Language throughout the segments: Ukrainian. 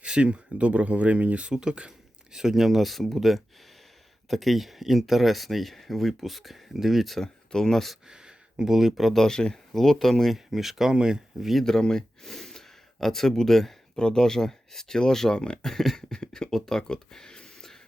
Всім доброго времени суток. Сьогодні в нас буде такий інтересний випуск. Дивіться, то в нас були продажі лотами, мішками, відрами. А це буде продажа стелажами. Отак от.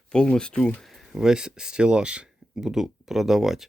Повністю весь стелаж буду продавати.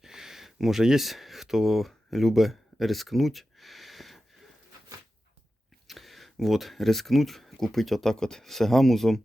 Може, є хто любить рискнуть. Вот, рискнуть, купити отак от все гамузом.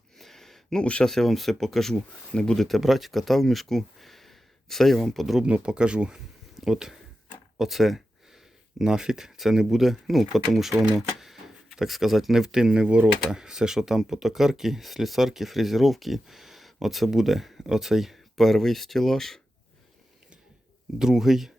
Ну, зараз я вам все покажу. Не будете брати кота в мішку. Все я вам подробно покажу. От оце нафіг, це не буде. Ну, тому що воно, так сказати, не в тин, не в ворота. Все, що там по токарки, слісарки, фрезеровки. Оце буде оцей перший стелаж. Другий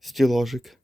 стелажик.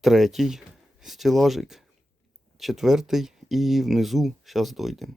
Третій стелажик четвертий і внизу зараз дойдемо.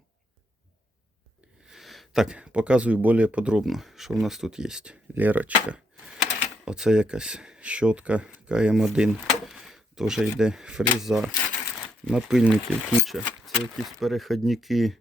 Так, показую більш подробно, що в нас тут є. Лерочка. Оце якась щотка КМ1. Теж йде фреза. Напильників куча. Це якісь переходники.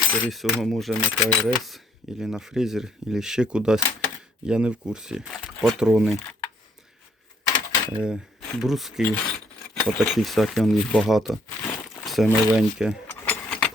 Скоріше всього, може на КРС, або на фрезер, або ще кудись. Я не в курсі. Патрони. Е, бруски. Отакі всякі, он їх багато. Все новеньке.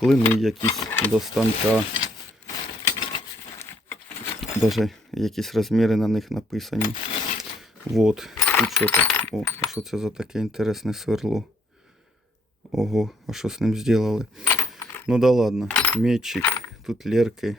Клини якісь до станка. Даже якісь розміри на них написані. Вот. Тут що так? О, а що це за таке інтересне сверло? Ого, а що з ним зробили? Ну да ладно, мечик, тут лерки.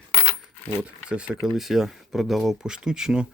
От, це все колись я продавав поштучно.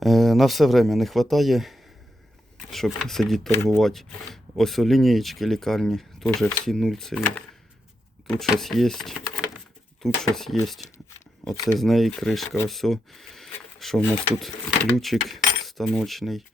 Е, на все время не вистачає щоб сидіти торгувати. Ось лінієчки лікарні теж всі нульцеві. Тут щось є, тут щось є. Оце з неї кришка. Ось. Що в нас тут ключик станочний,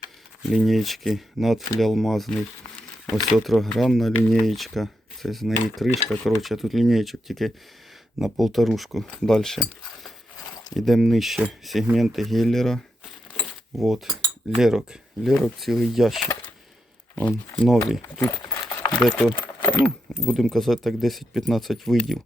лінієчки, надфіль алмазний. Ось о, трьохгранна лінієчка. Це з неї кришка. Коротше, тут лінієчок тільки на полторушку. Далі. Йдемо нижче. Сегменти Геллера. Вот. Лерок. Лерок цілий ящик. Вон, нові. Тут де-то, ну, будемо казати так, 10-15 видів.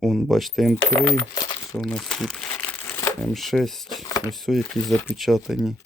Он, бачите, М3. Що у нас тут? М6. Ось якісь запечатані.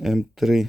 М3.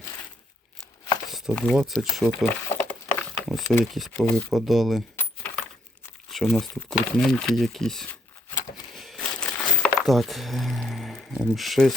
120 що то. Ось якісь повипадали. Що у нас тут крупненькі якісь. Так, М6,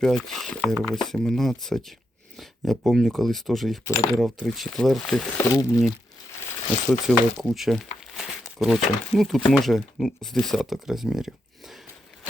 05, Р18. Я пам'ятаю, колись теж їх перебирав 3 четвертих, трубні. Ось ціла куча. Коротше, ну тут може ну, з десяток розмірів.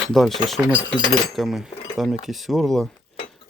Далі, що в нас під дверками? Там якісь орла.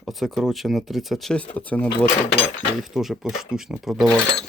Оце, коротше, на 36, оце на 22. Я їх теж поштучно продавав.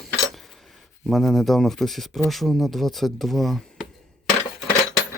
Мене недавно хтось і спрашував на 22.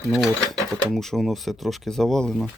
Ну от, тому що воно все трошки завалено.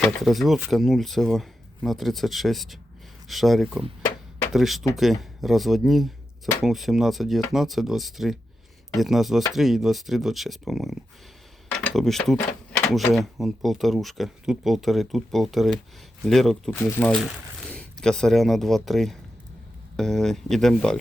Так, розвертка нульцева на 36 шариком. Три штуки розводні. Це, по-моєму, 17, 19, 23, 19, 23 і 23, 26, по-моєму. Тобі ж тут уже вон полторушка. Тут полтори, тут полтори. Лерок тут не знаю. Косаря на 2-3. Е, ідемо далі.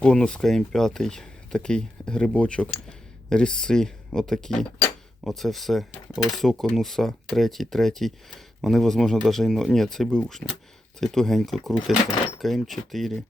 Конус КМ5, такий грибочок. Різці отакі. Оце все. Ось конуса, третій, третій. Вони, можливо, навіть і... но- Ні, цей бушний. Цей тугенько крутиться. КМ4.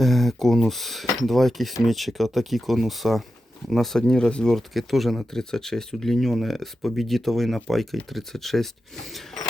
Е, конус. Два якісь мечика. Такі конуса. У нас одні розвертки теж на 36. Удлінене з побідітовою напайкою 36.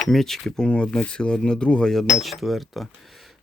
Мечики, по-моєму, одна ціла, одна друга і одна четверта.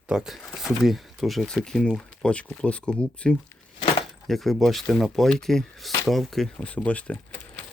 Так, сюди теж це кинув пачку плоскогубців. Як ви бачите, напайки, вставки. Ось бачите.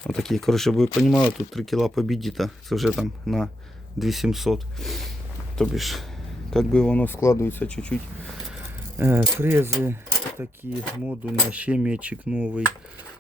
Отакі. Коротше, ви розуміли, тут 3 кіла побідіта. Це вже там на 2700. Тобі ж, як би воно складується чуть-чуть. Е, фрези такі, модульні, ще м'ячик новий.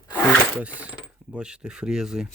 Фокус, бачите, фрези.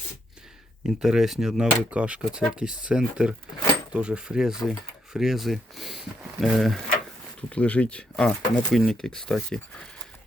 Інтересні, одна викашка, це якийсь центр. Теж фрези, фрези. Е, тут лежить. А, напильники, кстати.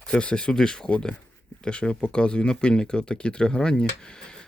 Це все сюди ж входить. Те, що я показую. Напильники отакі тригранні.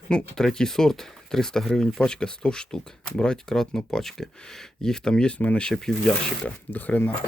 Ну, третій сорт, 300 гривень пачка, 100 штук. Брать кратно пачки. Їх там є, в мене ще пів ящика до хрена.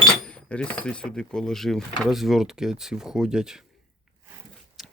Різці сюди положив, розвертки ці входять.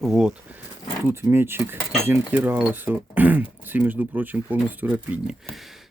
Вот. Тут метчик Зінкіра, ось. о. Ці, між прочим, повністю рапідні.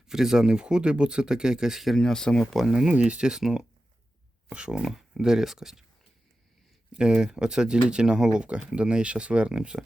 Фріза не входить, бо це така якась херня самопальна. Ну і, звісно, що воно? Де різкость? Е, оця ділительна головка, до неї зараз вернемося.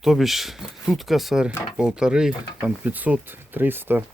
Тобі ж тут косарь, полтори, там 500, 300,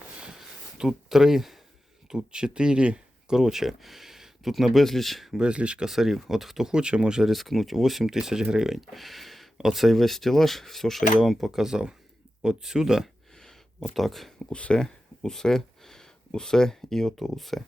тут 3, тут 4. Коротше, тут на безліч, безліч косарів. От хто хоче, може рискнути 8 тисяч гривень. Оцей весь стелаж, все, що я вам показав. От сюди, отак, усе, усе, усе і ото усе.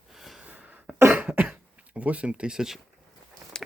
8 тисяч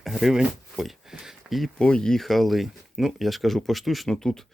гривень. Ой. І поїхали. Ну, я ж кажу, поштучно тут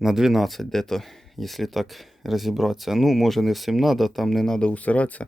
на 12 де-то, якщо так розібратися. Ну, може не всім треба, там не треба усиратися.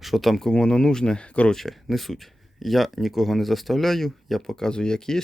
Що там кому воно нужне. Коротше, не суть. Я нікого не заставляю, я показую, як є.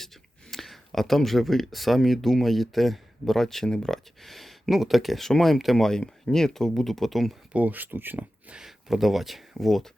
А там же ви самі думаєте, брати чи не брати. Ну, таке, що маємо, те маємо. Ні, то буду потім поштучно продавати. Вот.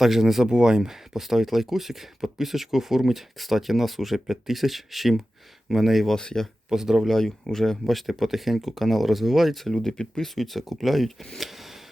Також не забуваємо поставити лайкосик, підписочку оформити. Кстати, нас уже 5000, з чим мене і вас я поздравляю. Уже, бачите, потихеньку канал розвивається, люди підписуються, купляють.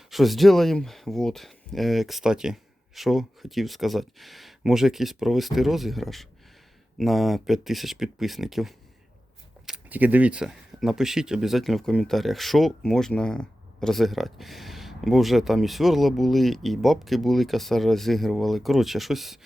Щось зробимо. Вот. Е, кстати, що хотів сказати. Може якийсь провести розіграш на 5000 підписників. Тільки дивіться, напишіть обов'язково в коментарях, що можна розіграти. Бо вже там і сверла були, і бабки були, косар розігрували. Коротше, щось,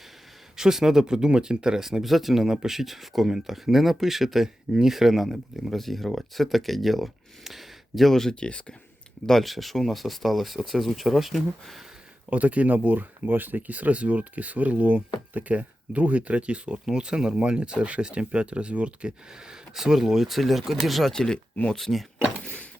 щось треба придумати інтересне. Обов'язково напишіть в коментах. Не напишете, ні хрена не будемо розігрувати. Це таке діло. Діло житейське. Далі, що у нас осталось? Оце з вчорашнього. Отакий набор. Бачите, якісь розвертки, сверло, таке. Другий, третій сорт. Ну, оце нормальні, це R6M5 розвертки. Сверло і це ляркодержателі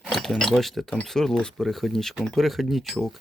Таке, бачите, там сверло з переходничком, переходничок.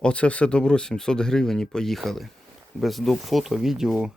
Оце все добро 700 гривень і поїхали. Без доп фото, відео.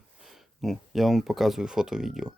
Ну, я вам показую фото, відео.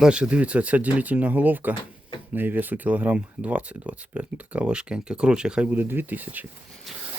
Далі, дивіться, ця ділительна головка. На її весу кілограм 20-25. Ну така важкенька. Коротше, хай буде 2000.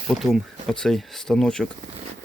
Потім оцей станочок,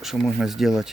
що можна зробити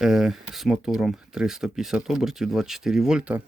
е, з мотором 350 обертів, 24 вольта.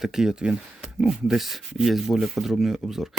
Такий от він. Ну, десь є більш подробний обзор.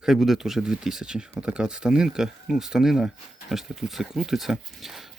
Хай буде теж 2000. Отака от станинка. Ну, станина, бачите, тут все крутиться.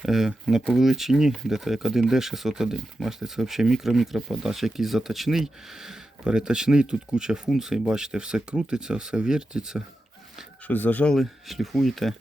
Е, на повеличині, де-то як 1D 601. Бачите, це взагалі мікро-мікро подача. Якийсь заточний, переточний, тут куча функцій, бачите, все крутиться, все вертиться. Щось зажали, шліфуєте,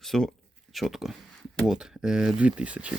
все чітко. От, е, 2000.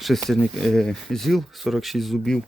Шестерник е, ЗІЛ, 46 зубів.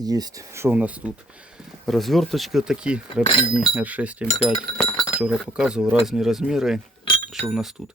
Є, що у нас тут? Розверточки такі, рапідні R6 M5. Вчора показував різні розміри. Що у нас тут?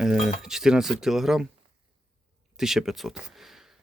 Е, 14 кг 1500.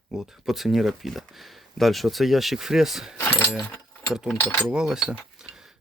От, по ціні рапіда. Далі, це ящик фрез. Е, картонка порвалася.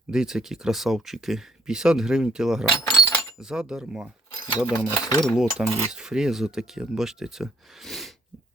Дивіться, які красавчики. 50 гривень кілограм. Задарма. Задарма. Сверло там є, фрези такі. От бачите, це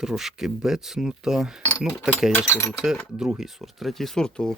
трошки бецнута. Ну, таке, я ж кажу, це другий сорт. Третій сорт, то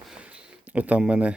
отам в мене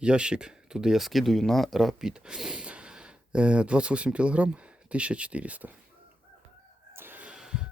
ящик, туди я скидаю на рапід. Е, 28 кг 1400.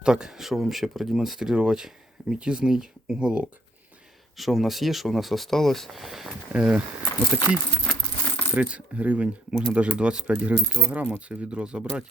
Так, що вам ще продемонструвати? Мітізний уголок. Що в нас є, що в нас осталось? Е, отакий 30 гривень, можна навіть 25 гривень кілограм, це відро забрати.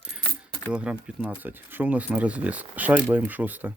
Кілограм 15. Що в нас на розвес? Шайба М6.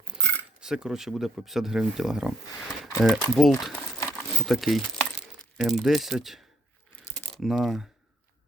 Все, коротше, буде по 50 гривень кілограм. Е, болт отакий М10 на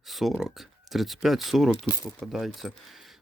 40. 35-40 тут попадається.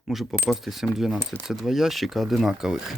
Може попасти 7-12. Це два ящика одинакових.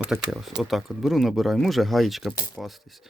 Отаке ось. Отак от беру, набираю. Може гаєчка попастись.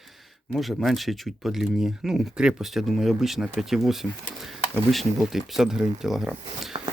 Може менше чуть по длині. Ну, крепость, я думаю, обична 5,8. Обичні болти 50 гривень кілограм.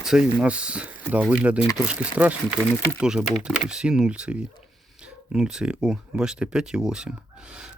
Цей у нас, да, виглядає він трошки страшненько, але тут теж болтики всі нульцеві. Нульцеві. О, бачите, 5,8.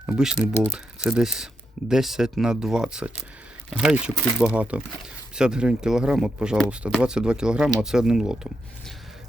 Обичний болт. Це десь 10 на 20. Гаєчок тут багато. 50 гривень кілограм, от, пожалуйста, 22 кілограма, оце одним лотом.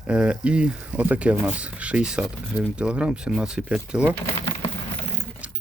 Е, і отаке в нас 60 гривень кілограм, 17,5 кіло.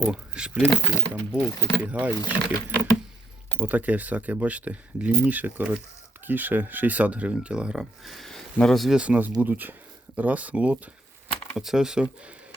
О, шплінки, там болтики, гаєчки. Отаке всяке, бачите, длинніше, короткіше, 60 гривень кілограм. На розвес у нас будуть раз, лот. Оце все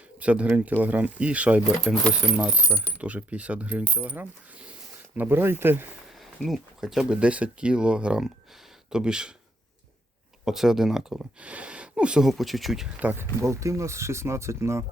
50 гривень кілограм. І шайба М18 теж 50 гривень кілограм. Набирайте ну, хоча б 10 кілограм. Тобі ж оце одинаково. Ну, всього по чуть-чуть. Так, болти у нас 16 на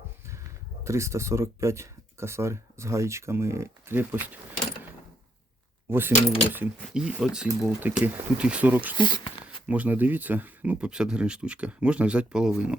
345 косарь з гаєчками. Крепость 8,8. І оці болтики. Тут їх 40 штук. Можна дивитися, ну, по 50 гривень штучка. Можна взяти половину.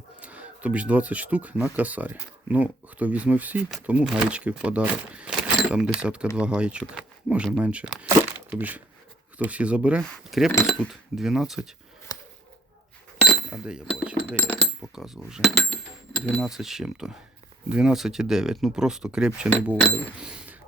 Тобі ж 20 штук на косарь. Ну, хто візьме всі, тому гаєчки в подарок. Там десятка два гаєчок. Може менше. Тобі ж, хто всі забере. Крепость тут 12. А де я бачу? Де я показував вже? 12 з чим-то. 12,9. Ну просто крепче не буває.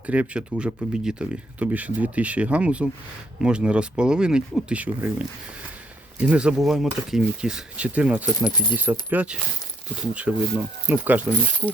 Крепче то вже побідітові. Тобі ще 2000 гамузу можна розполовинити, ну 1000 гривень. І не забуваємо такий мітіс. 14 на 55. Тут лучше видно. Ну, в кожному мішку.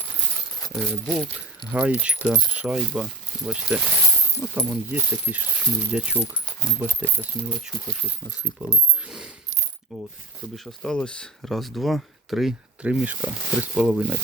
Е, Болт, гаєчка, шайба. Бачите, ну там он є якийсь шмурдячок. Ну, Бачите, якась мілочуха щось насипали. От, тобі ж осталось раз, два, три, три мішка, три з половиною.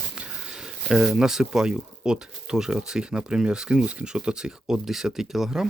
Е, насипаю от теж оцих, наприклад, скину скріншот оцих от 10 кг.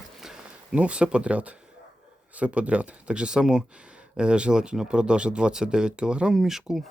Ну, все подряд. Все подряд. Так же само е, желательно продажа 29 кг в мішку.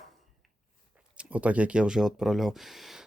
Отак, як я вже відправляв.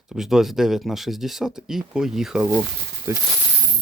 Тобто 29 на 60 і поїхало. Тобто,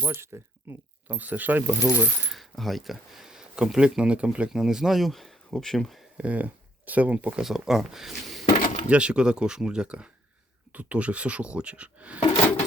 бачите, ну, там все шайба, гровер, гайка. Комплектно, не комплектно, не знаю. В общем, е, все вам показав. А, ящик такого шмурдяка. Тут теж все, що хочеш.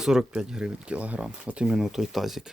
45 гривень кілограм. От іменно той тазик.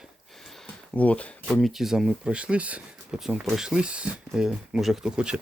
Вот, по мітізам ми пройшлись, по цьому пройшлись. Е, може хто хоче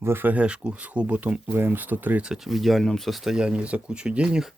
ВФГшку з хоботом ВМ130 в ідеальному состоянии за кучу денег.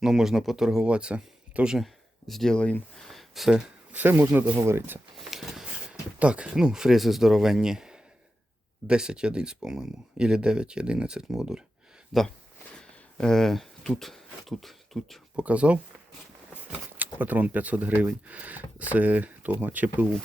Но можна поторгуватися. Тоже зробимо. Все, все можна договоритися. Так, ну, фрези здоровенні. 10.11, по-моєму. Или 9.11 модуль. Да. Е, тут, тут, тут показав. Патрон 500 гривень з того ЧПУ.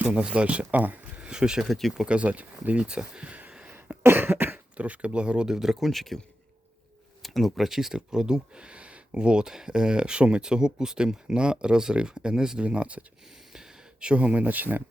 Що у нас далі? А, що ще хотів показати. Дивіться. Трошки благородив дракончиків. Ну, прочистив, продув. Вот. Е, що ми цього пустимо на розрив НС-12. З чого ми почнемо?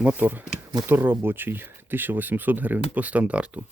Мотор. Мотор робочий. 1800 гривень по стандарту.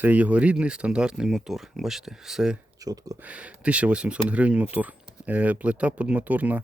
Це його рідний стандартний мотор. Бачите, все чітко. 1800 гривень мотор. Е, Плита подмоторна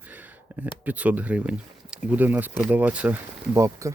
е, 500 гривень. Буде у нас продаватися бабка.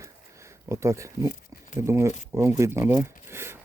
Отак. Ну, я думаю, вам видно, да?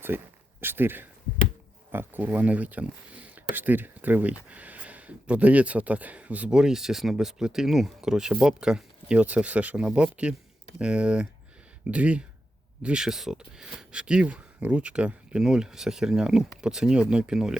Цей штир. А, курва, не витягну. Штир кривий. Продається так в зборі, звісно, без плити. Ну, коротше, бабка. І оце все, що на бабки. Е, 2600. Шків, ручка, піноль, вся херня. Ну, по ціні одної пінолі.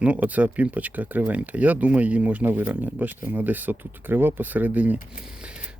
Ну, оця пімпочка кривенька. Я думаю, її можна вирівняти. Бачите, вона десь отут крива посередині.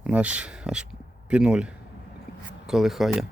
Наш аж піноль колихає.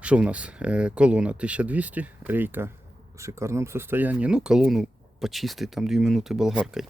Що в нас? Е, колона 1200, рейка в шикарному состоянии. Ну, колону почистить там 2 минути болгаркою.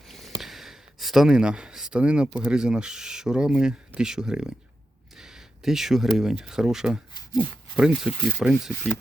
Станина. Станина погризена щурами 1000 гривень. 1000 гривень. Хороша, ну, в принципі, в принципі,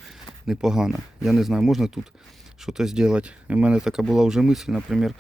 непогана. Я не знаю, можна тут щось зробити. У мене така була вже мисль, наприклад,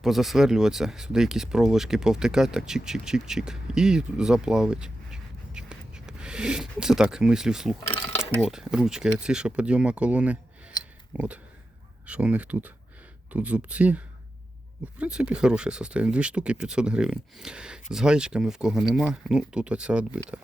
позасверлюватися, сюди якісь проволочки повтикати, так чик-чик-чик-чик. І заплавить. Це так, мислі вслух. От, ручки, ці, що підйома колони. От, що у них тут? Тут зубці. В принципі, хороше состояние. Дві штуки 500 гривень. З гаєчками в кого нема. Ну, тут оця відбита.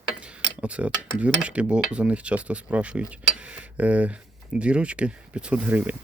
Оце от дві ручки, бо за них часто спрашують. Е, дві ручки 500 гривень.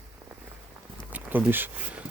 Тобі ж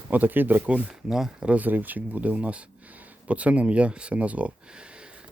отакий дракон на розривчик буде у нас. По ценам я все назвав.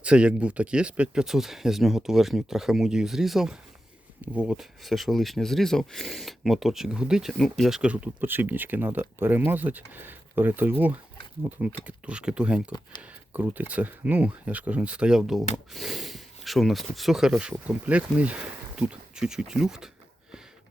Це як був, так і є 5500. Я з нього ту верхню трахамудію зрізав. От, все, що лишнє зрізав. Моторчик гудить. Ну, я ж кажу, тут подшипнички треба перемазати. Перетойво. От він таки трошки тугенько крутиться. Ну, я ж кажу, він стояв довго. Що у нас тут? Все хорошо. Комплектний. Тут чуть-чуть люфт.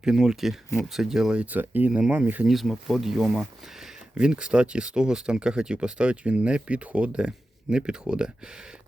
Пінольки, ну, це робиться. І нема механізму підйому. Він, кстати, з того станка хотів поставити, він не підходить. Не підходить.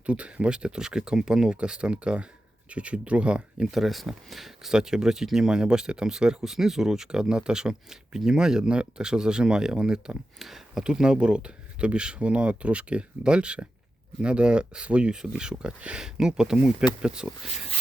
Тут, бачите, трошки компоновка станка чуть-чуть друга, інтересна. Кстати, обратіть внимание, бачите, там зверху знизу ручка, одна та, що піднімає, одна та, що зажимає, вони там. А тут наоборот. Тобі ж вона трошки далі. Треба свою сюди шукати. Ну, тому і 5500.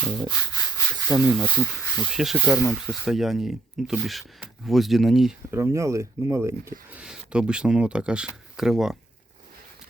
Е, Станина тут взагалі в шикарному состоянии. Ну, тобі ж гвозді на ній рівняли, ну маленькі. То обично воно так аж крива.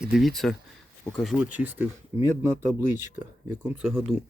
І дивіться, покажу, очистив медна табличка. В якому це году.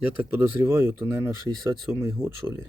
Я так подозріваю, то, мабуть, 67-й год, що ли.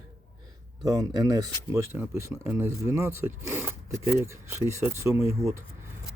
Та он НС, бачите, написано НС-12, таке як 67-й год.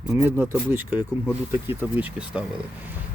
Медна табличка, в якому году такі таблички ставили.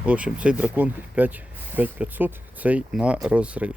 В общем, цей дракон 5500, цей на розрив.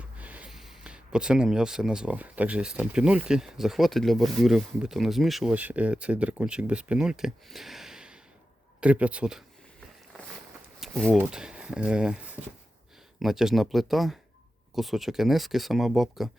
По цінам я все назвав. Також є там пінульки, захвати для бордюрів, бетонозмішувач, е, цей дракончик без пінульки. 3500. Вот. Е, натяжна плита, кусочок енески, сама бабка.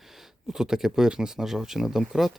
Ну, тут таке поверхностна ржавчина домкрат.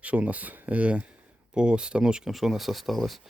Що у нас е, по станочкам, що у нас осталось?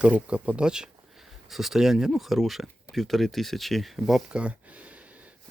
Коробка подач. Состояние, ну, хороше. Півтори тисячі бабка,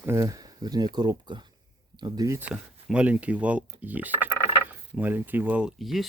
е, вернее, коробка. От дивіться, маленький вал є. Маленький вал є.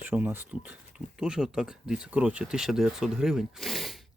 Що у нас тут? Тут теж так, дивіться, коротше, 1900 гривень.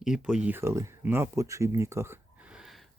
І поїхали на подшипниках.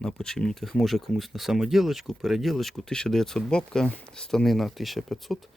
На подшипниках може комусь на самоділочку, переділочку. 1900 бабка, станина 1500,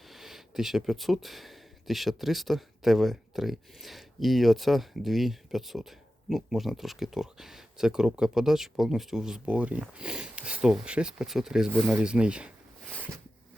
1500, 1300, ТВ3. І оця 2500. Ну, можна трошки торг. Це коробка подач повністю в зборі. 100, 6500 різьби нарізний.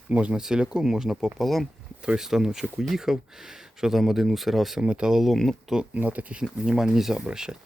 Можна ціляком, можна пополам. Той станочок уїхав, що там один усирався металолом, ну то на таких внимань не обращати.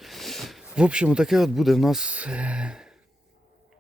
В общем, таке от буде в нас е,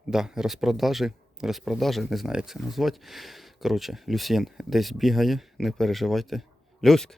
да, розпродажі. Розпродажі, не знаю, як це назвати. Коротше, Люсьєн десь бігає, не переживайте. Люськ.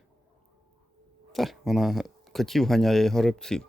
Та, вона котів ганяє і горобців.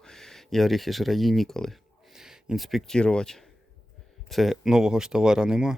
І оріхи жре їй ніколи. Інспектувати. Це нового ж товара нема.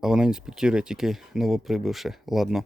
А вона інспектує тільки новоприбивши. Ладно.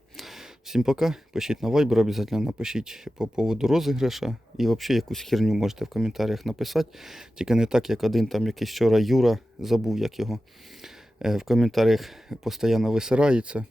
Всім пока. Пишіть на Viber, обов'язково напишіть по поводу розіграша. І взагалі якусь херню можете в коментарях написати. Тільки не так, як один там якийсь вчора Юра, забув як його. Е, В коментарях постійно висирається.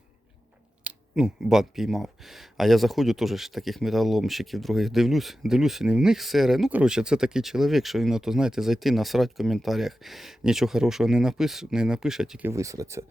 Ну, бан піймав. А я заходжу теж таких металоломщиків других дивлюсь, дивлюсь, і не в них сере. Ну, коротше, це такий чоловік, що він, ото, знаєте, зайти, насрать в коментарях. Нічого хорошого не, напиш, не напише, тільки висраться.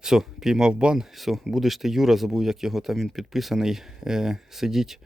Все, піймав бан, все, будеш ти Юра, забув, як його там він підписаний, е, сидіть,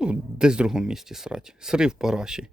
ну, десь в другому місці срать. Срив параші,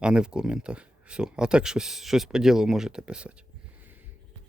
а не в коментах. Все. А так щось, щось по ділу можете писати.